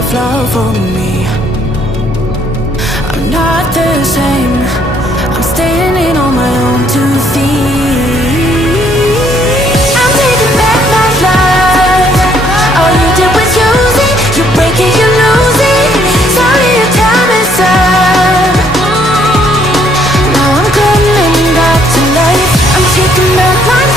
have love for me. I'm not the same. I'm standing on my own two feet.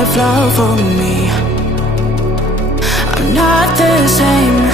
Love for me. I'm not the same.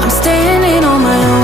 I'm standing on my own.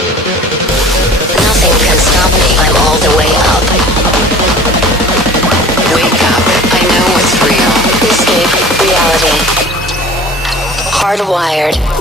Hardwired.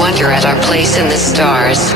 Wonder at our place in the stars.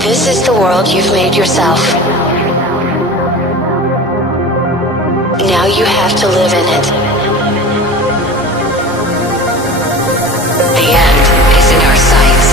This is the world you've made yourself. Now you have to live in it. The end is in our sights.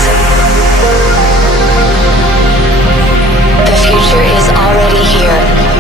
The future is already here.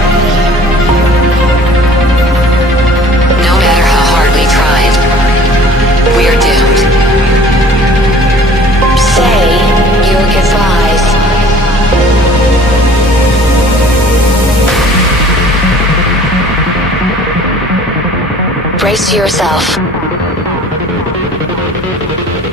Brace yourself.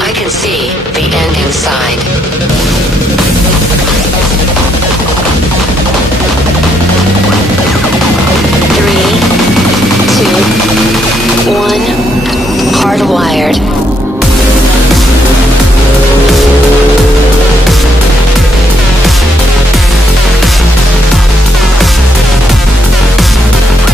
I can see the end inside.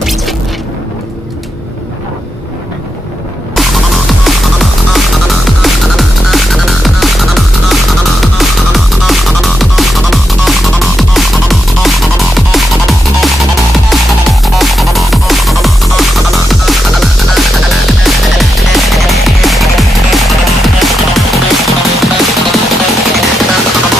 Disconnect.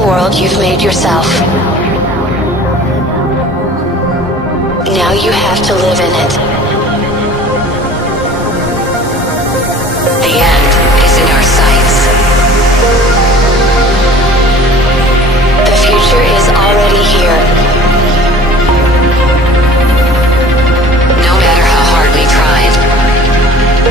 The world you've made yourself. Now you have to live in it.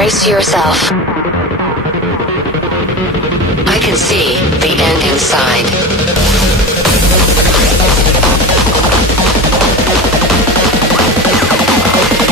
Brace yourself. I can see the end inside.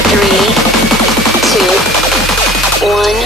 Three, two, one.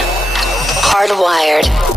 Hardwired.